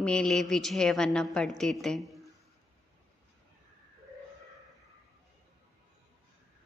ಮೇಲೆ ವಿಜಯವನ್ನು ಪಡೆದಿದ್ದೆ.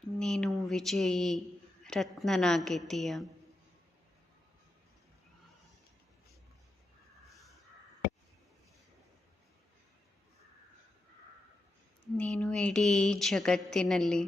ನೀನು ವಿಜಯಿ ರತ್ನನಾಗಿದ್ದೀಯ. ನೀನು ಇಡೀ ಜಗತ್ತಿನಲ್ಲಿ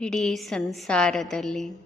ಇಡೀ ಸಂಸಾರದಲ್ಲಿ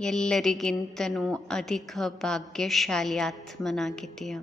ಎಲ್ಲರಿಗಿಂತನೂ ಅಧಿಕ ಭಾಗ್ಯಶಾಲಿ ಆತ್ಮನಾಗಿದೆಯ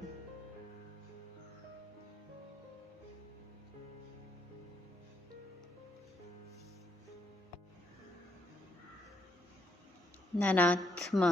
ನನ್ನ ಆತ್ಮ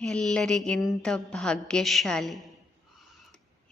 ಎಲ್ಲರಿಗಿಂತ ಭಾಗ್ಯಶಾಲಿ.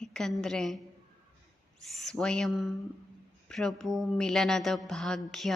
ಏಕೆಂದರೆ ಸ್ವಯಂ ಪ್ರಭು ಮಿಲನದ ಭಾಗ್ಯ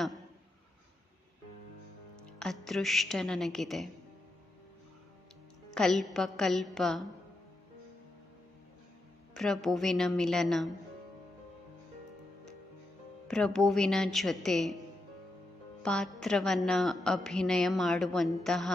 ಅದೃಷ್ಟ ನನಗಿದೆ. ಕಲ್ಪ ಕಲ್ಪ ಪ್ರಭುವಿನ ಮಿಲನ, ಪ್ರಭುವಿನ ಜೊತೆ ಪಾತ್ರವನ್ನು ಅಭಿನಯ ಮಾಡುವಂತಹ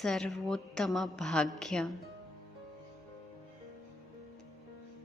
ಸರ್ವೋತ್ತಮ ಭಾಗ್ಯ.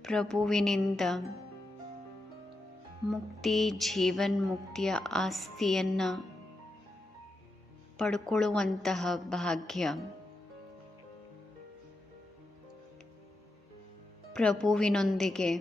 ಪ್ರಭುವಿನಿಂದ ಮುಕ್ತಿ, ಜೀವನ್ಮುಕ್ತಿಯ ಆಸ್ತಿಯನ್ನು ಪಡ್ಕೊಳ್ಳುವಂತಹ ಭಾಗ್ಯ. ಪ್ರಭುವಿನೊಂದಿಗೆ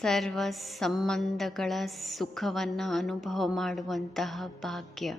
ಸರ್ವ ಸಂಬಂಧಗಳ ಸುಖವನ್ನು ಅನುಭವ ಮಾಡುವಂತಹ ಭಾಗ್ಯ.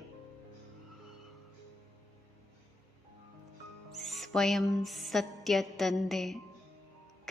ಸ್ವಯಂ ಸತ್ಯ ತಂದೆ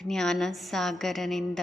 ಜ್ಞಾನ ಸಾಗರನಿಂದ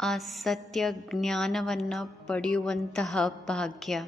ಆ ಸತ್ಯ ಜ್ಞಾನವನ್ನು ಪಡೆಯುವಂತಹ ಭಾಗ್ಯ.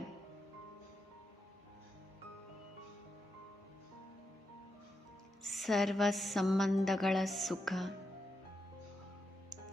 ಸರ್ವ ಸಂಬಂಧಗಳ ಸುಖ.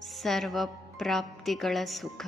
ಸರ್ವ ಪ್ರಾಪ್ತಿಗಳ ಸುಖ.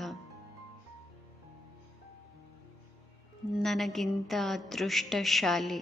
ನನಗಿಂತ ಅದೃಷ್ಟಶಾಲಿ,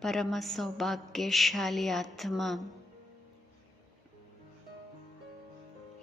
ಪರಮ ಸೌಭಾಗ್ಯಶಾಲಿ ಆತ್ಮ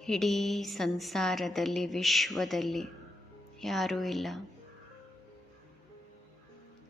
ಇಡೀ ಸಂಸಾರದಲ್ಲಿ, ವಿಶ್ವದಲ್ಲಿ ಯಾರೂ ಇಲ್ಲ.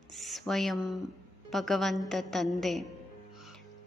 ಸ್ವಯಂ ಭಗವಂತ ತಂದೆ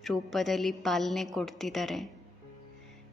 ರೂಪದಲ್ಲಿ ಪಾಲನೆ ಕೊಡ್ತಿದ್ದಾರೆ.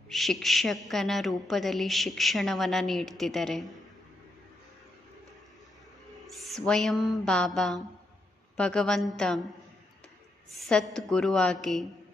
ಶಿಕ್ಷಕನ ರೂಪದಲ್ಲಿ ಶಿಕ್ಷಣವನ್ನು ನೀಡ್ತಿದ್ದಾರೆ. ಸ್ವಯಂ ಬಾಬಾ ಭಗವಂತ ಸದ್ಗುರುವಾಗಿ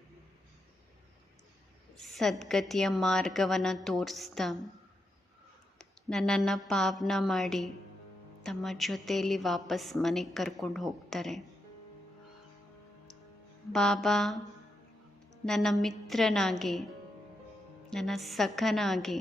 ಸದ್ಗತಿಯ ಮಾರ್ಗವನ್ನು ತೋರಿಸ್ತಾ ನನ್ನನ್ನು ಪಾವನ ಮಾಡಿ ತಮ್ಮ ಜೊತೆಯಲ್ಲಿ ವಾಪಸ್ ಮನೆಗೆ ಕರ್ಕೊಂಡು ಹೋಗ್ತಾರೆ. ಬಾಬಾ, ನನ್ನ ಮಿತ್ರನಾಗಿ, ನನ್ನ ಸಖನಾಗಿ,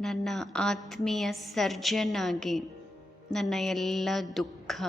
ನನ್ನ ಆತ್ಮೀಯ ಸರ್ಜನ್ ಆಗಿ ನನ್ನ ಎಲ್ಲ ದುಃಖ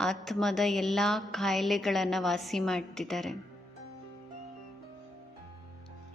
ಆತ್ಮದ ಎಲ್ಲ ಕಾಯಿಲೆಗಳನ್ನು ವಾಸಿ ಮಾಡ್ತಿದ್ದಾರೆ.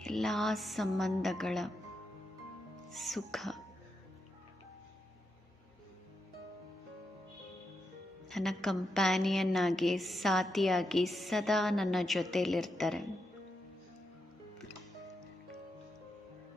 ಎಲ್ಲ ಸಂಬಂಧಗಳ ಸುಖ. ನನ್ನ ಕಂಪ್ಯಾನಿಯನ್ ಆಗಿ ಸಾಥಿಯಾಗಿ ಸದಾ ನನ್ನ ಜೊತೆಯಲ್ಲಿರ್ತಾರೆ.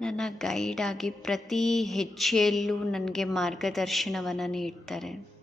ನನ್ನ ಗೈಡ್ ಆಗಿ ಪ್ರತಿ ಹೆಜ್ಜೆಯಲ್ಲೂ ನನಗೆ ಮಾರ್ಗದರ್ಶನವನ್ನು ನೀಡ್ತಾರೆ.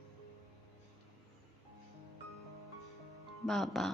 ಬಾಬಾ,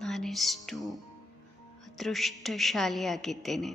ನಾನೆಷ್ಟು ಅದೃಷ್ಟಶಾಲಿಯಾಗಿದ್ದೇನೆ.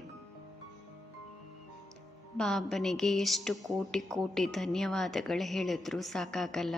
ಬಾಬನಿಗೆ ಎಷ್ಟು ಕೋಟಿ ಕೋಟಿ ಧನ್ಯವಾದಗಳು ಹೇಳಿದ್ರೂ ಸಾಕಾಗಲ್ಲ.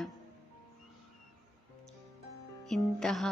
ಇಂತಹ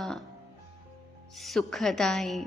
ಸುಖದಾಯಿ,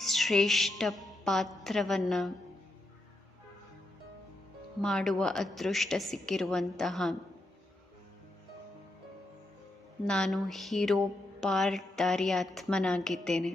ಶ್ರೇಷ್ಠ ಪಾತ್ರವನ್ನು ಮಾಡುವ ಅದೃಷ್ಟ ಸಿಕ್ಕಿರುವಂತಹ ನಾನು ಹೀರೋ ಪಾರ್ಟ್ದಾರಿ ಆತ್ಮನಾಗಿದ್ದೇನೆ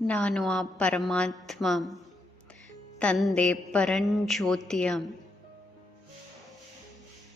ನಾನು ಆ ಪರಮಾತ್ಮ ತಂದೆ ಪರಂಜ್ಯೋತಿಯ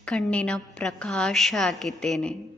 ಕಣ್ಣಿನ ಪ್ರಕಾಶ ಆಗಿದ್ದೇನೆ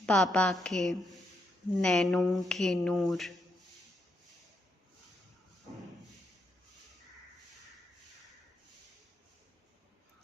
बाबा के नैनों के नूर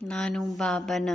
ನಾನು ಬಾಬನ.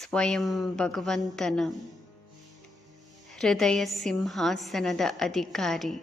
ಸ್ವಯಂ ಭಗವಂತನ. ಹೃದಯ ಸಿಂಹಾಸನದ ಅಧಿಕಾರಿ.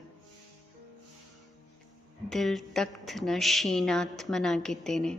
ದಿಲ್ ತಖ್ತ್ನ ಶೀನಾತ್ಮನಾಗಿದ್ದೇನೆ.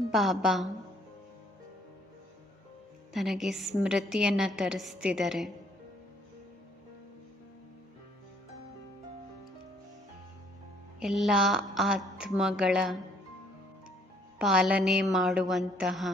ಬಾಬಾ ನನಗೆ ಸ್ಮೃತಿಯನ್ನು ತರಿಸ್ತಿದ್ದಾರೆ. ಎಲ್ಲ ಆತ್ಮಗಳ ಪಾಲನೆ ಮಾಡುವಂತಹ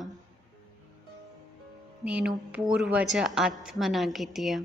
ನೀನು ಪೂರ್ವಜ ಆತ್ಮನಾಗಿದ್ದೀಯ.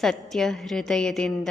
ಸತ್ಯ ಹೃದಯದಿಂದ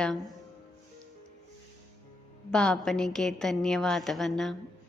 ಬಾಬನಿಗೆ ಧನ್ಯವಾದವನ್ನು.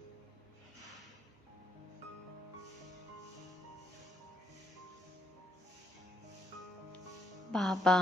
ಬಾಬಾ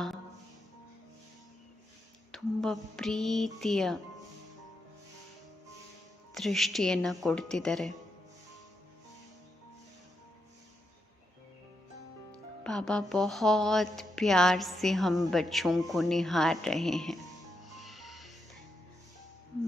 ತುಂಬ ಪ್ರೀತಿಯ ದೃಷ್ಟಿಯನ್ನು ಕೊಡ್ತಿದ್ದಾರೆ बाबा बहुत प्यार से हम बच्चों को निहार रहे हैं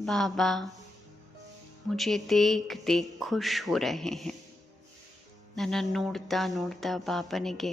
बाबा मुझे देख देख खुश हो रहे हैं ನನ್ನ ನೋಡ್ತಾ ನೋಡ್ತಾ ಬಾಬನಿಗೆ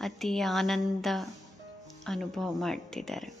ಅತಿ ಆನಂದ ಅನುಭವ ಮಾಡ್ತಿದ್ದಾರೆ.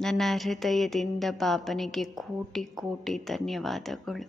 ನನ್ನ ಹೃದಯದಿಂದ ಬಾಬನಿಗೆ ಕೋಟಿ ಕೋಟಿ ಧನ್ಯವಾದಗಳು.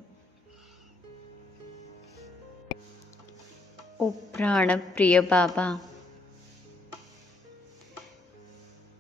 ಓ ಪ್ರಾಣ ಪ್ರಿಯ ಬಾಬಾ,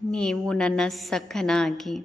ನೀವು ನನ್ನ ಸಖನಾಗಿ,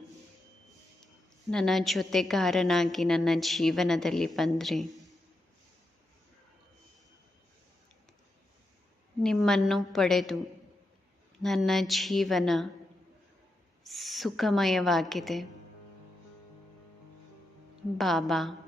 ನನ್ನ ಜೊತೆಗಾರನಾಗಿ ನನ್ನ ಜೀವನದಲ್ಲಿ ಬಂದ್ರಿ. ನಿಮ್ಮನ್ನು ಪಡೆದು ನನ್ನ ಜೀವನ ಸುಖಮಯವಾಗಿದೆ. ಬಾಬಾ,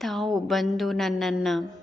ತಾವು ಬಂದು ನನ್ನನ್ನು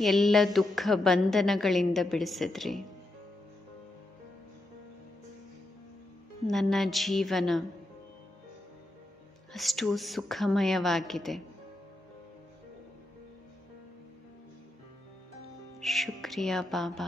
ಎಲ್ಲ ದುಃಖ ಬಂಧನಗಳಿಂದ ಬಿಡಿಸಿದ್ರಿ. ನನ್ನ ಜೀವನ ಅಷ್ಟು ಸುಖಮಯವಾಗಿದೆ. ಶುಕ್ರಿಯಾ ಬಾಬಾ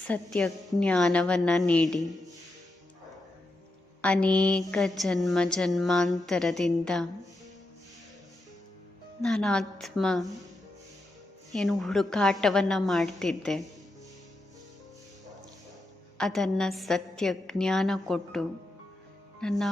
ಸತ್ಯ ಜ್ಞಾನವನ್ನು ನೀಡಿ ಅನೇಕ ಜನ್ಮ ಜನ್ಮಾಂತರದಿಂದ ನಾನು ಆತ್ಮ ಏನು ಹುಡುಕಾಟವನ್ನು ಮಾಡ್ತಿದ್ದೆ ಅದನ್ನು ಸತ್ಯ ಜ್ಞಾನ ಕೊಟ್ಟು ನನ್ನ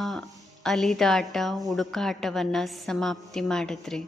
ಅಲಿದಾಟ ಹುಡುಕಾಟವನ್ನು ಸಮಾಪ್ತಿ ಮಾಡಿದ್ರಿ.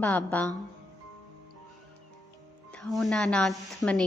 ಬಾಬಾ ನಾವು ನಾನು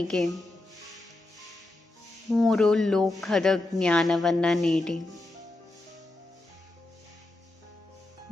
ಮೂರು ಲೋಕದ ಜ್ಞಾನವನ್ನು ನೀಡಿ.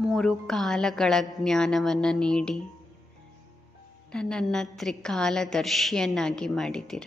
ಮೂರು ಕಾಲಗಳ ಜ್ಞಾನವನ್ನು ನೀಡಿ. ನನ್ನನ್ನು ತ್ರಿಕಾಲದರ್ಶಿಯನ್ನಾಗಿ ಮಾಡಿದ್ದೀರ?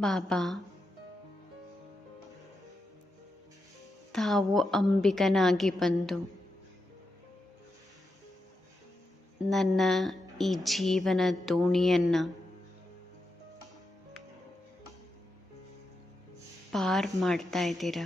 ಬಾಬಾ. ತಾವು ಅಂಬಿಕನಾಗಿ ಬಂದು ನನ್ನ ಈ ಜೀವನ ದೋಣಿಯನ್ನು ಪಾರ್ ಮಾಡ್ತಾ ಇದ್ದೀರ?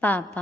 ಪಾಪ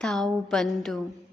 ತಾವು ಬಂದು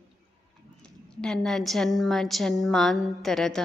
ನನ್ನ ಜನ್ಮ ಜನ್ಮಾಂತರದ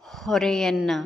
ಹೊರೆಯನ್ನು,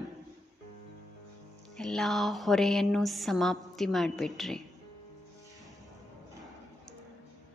ಎಲ್ಲ ಹೊರೆಯನ್ನು ಸಮಾಪ್ತಿ ಮಾಡಿಬಿಟ್ರಿ.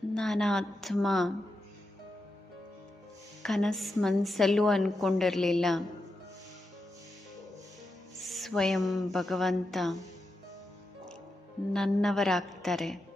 ನಾನು ಆತ್ಮ ಕನಸು ಮನಸ್ಸಲ್ಲೂ ಅಂದ್ಕೊಂಡಿರಲಿಲ್ಲ ಸ್ವಯಂ ಭಗವಂತ ನನ್ನವರಾಗ್ತಾರೆ.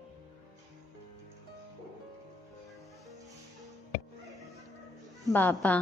बाबा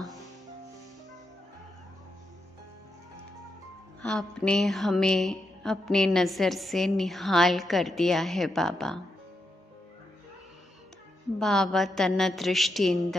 आपने हमें अपने नज़र से निहाल कर दिया है बाबा ಬಾಬಾ ತನ್ನ ದೃಷ್ಟಿಯಿಂದ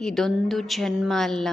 ಇದೊಂದು ಜನ್ಮ ಅಲ್ಲ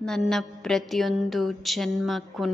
ನನ್ನ ಪ್ರತಿಯೊಂದು ಜನ್ಮಕ್ಕೂ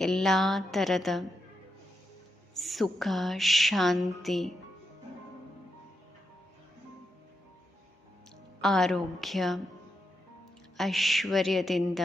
ಎಲ್ಲ ಥರದ ಸುಖ ಶಾಂತಿ ಆರೋಗ್ಯ, ಐಶ್ವರ್ಯದಿಂದ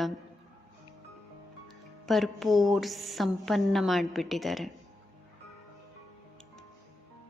ಭರ್ಪೂರ್ ಸಂಪನ್ನ ಮಾಡಿಬಿಟ್ಟಿದ್ದಾರೆ.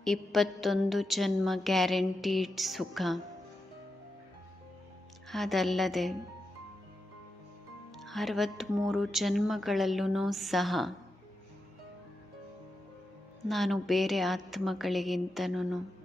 ಇಪ್ಪತ್ತೊಂದು ಜನ್ಮ ಗ್ಯಾರಂಟೀಡ್ ಸುಖ. ಅದಲ್ಲದೆ ಅರವತ್ತ್ಮೂರು ಜನ್ಮಗಳಲ್ಲೂ ಸಹ ನಾನು ಬೇರೆ ಆತ್ಮಗಳಿಗಿಂತನೂ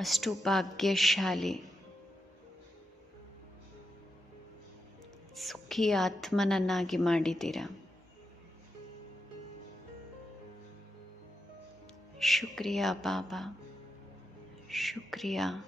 ಅಷ್ಟು ಭಾಗ್ಯಶಾಲಿ. ಸುಖಿ ಆತ್ಮನನ್ನಾಗಿ ಮಾಡಿದ್ದೀರಾ? ಶುಕ್ರಿಯಾ ಬಾಬಾ. ಶುಕ್ರಿಯಾ.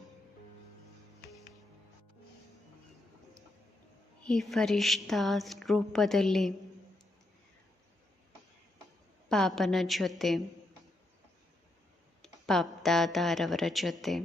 ಈ ಫರಿಷ್ಠಾ ರೂಪದಲ್ಲಿ ಪಾಪನ ಜೊತೆ ಪಾಪ್ದಾದಾರವರ ಜೊತೆ.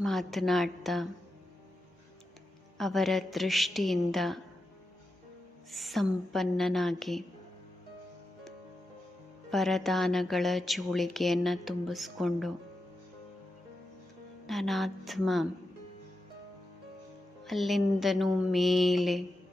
ಮಾತನಾಡ್ತಾ ಅವರ ದೃಷ್ಟಿಯಿಂದ ಸಂಪನ್ನನಾಗಿ ವರದಾನಗಳ ಜೋಳಿಗೆಯನ್ನು ತುಂಬಿಸ್ಕೊಂಡು ನನ್ನ ಆತ್ಮ ಅಲ್ಲಿಂದನೂ ಮೇಲೆ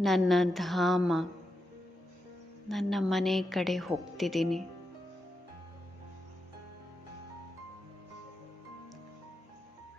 ನನ್ನ ಧಾಮ ನನ್ನ ಮನೆ ಕಡೆ ಹೋಗ್ತಿದ್ದೀನಿ.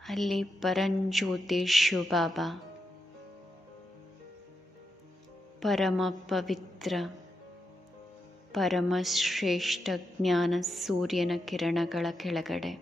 ಅಲ್ಲಿ ಪರಂಜ್ಯೋತಿ ಬಾಬಾ ಪರಮ ಪವಿತ್ರ. ಪರಮಶ್ರೇಷ್ಠ ಜ್ಞಾನ ಸೂರ್ಯನ ಕಿರಣಗಳ ಕೆಳಗಡೆ.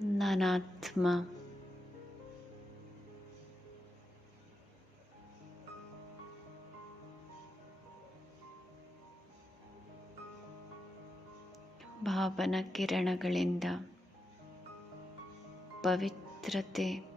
ನನಾತ್ಮ. ಭಾವನ ಕಿರಣಗಳಿಂದ ಪವಿತ್ರತೆ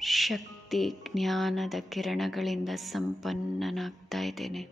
ಶಕ್ತಿ ಜ್ಞಾನದ ಕಿರಣಗಳಿಂದ ಸಂಪನ್ನನಾಗ್ತಾ ಇದ್ದೇನೆ.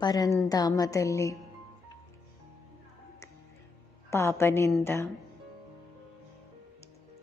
ಪರಂಧಾಮದಲ್ಲಿ ಪಾಪನಿಂದ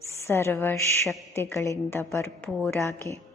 ಸರ್ವಶಕ್ತಿಗಳಿಂದ ಭರ್ಪೂರಾಗಿ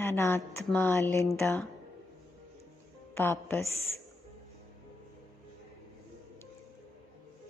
ನನ್ನ ಆತ್ಮ ಅಲ್ಲಿಂದ ವಾಪಸ್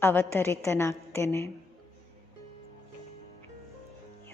ಅವತರಿತನಾಗ್ತೇನೆ.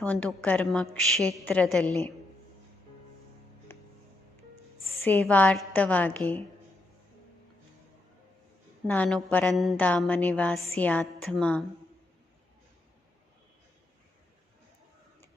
ಒಂದು ಕರ್ಮಕ್ಷೇತ್ರದಲ್ಲಿ ಸೇವಾರ್ಥವಾಗಿ ನಾನು ಪರಂಧಾಮ ನಿವಾಸಿ ಆತ್ಮ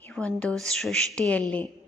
ಈ ಒಂದು ಸೃಷ್ಟಿಯಲ್ಲಿ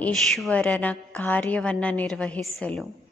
ಈಶ್ವರನ ಕಾರ್ಯವನ್ನು ನಿರ್ವಹಿಸಲು.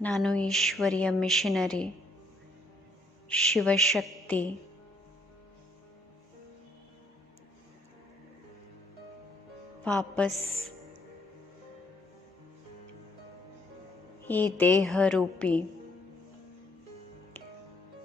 ನಾನು ಈಶ್ವರಿಯ ಮಿಷನರಿ ಶಿವಶಕ್ತಿ. ವಾಪಸ್ ಈ ದೇಹರೂಪಿ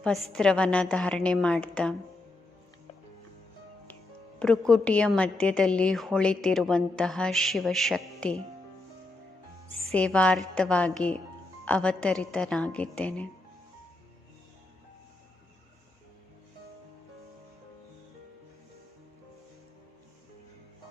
ವಸ್ತ್ರವನ್ನು ಧಾರಣೆ ಮಾಡ್ತಾ ಪೃಕುಟಿಯ ಮಧ್ಯದಲ್ಲಿ ಹೊಳಿತಿರುವಂತಹ ಶಿವಶಕ್ತಿ. ಸೇವಾರ್ಥವಾಗಿ ಅವತರಿತನಾಗಿದ್ದೇನೆ.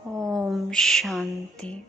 ಓಂ ಶಾಂತಿ.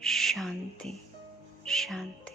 ಶಾಂತಿ. ಶಾಂತಿ.